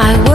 I